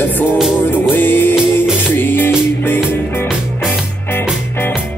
except for the way you treat me.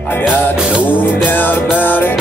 I got no doubt about it,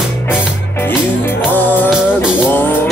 you are the one.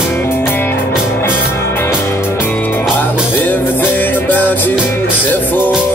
I love everything about you except for.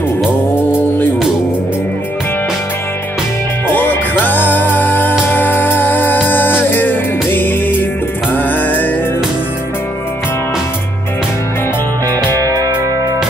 A lonely room. Or crying beneath the pines.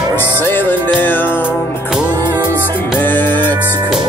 Or sailing down the coast of Mexico.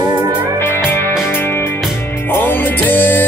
On the deck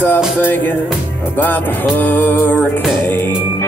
stop thinking about the hurricane.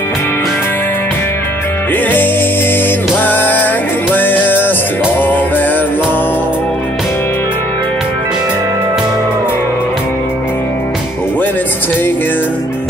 It ain't like it lasted all that long. But when it's taken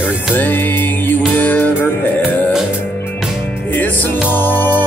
everything you ever had, it's a long,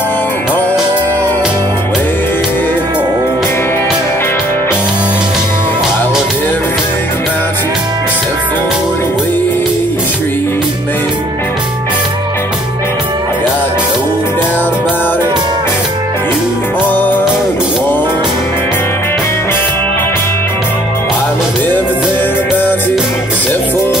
Therefore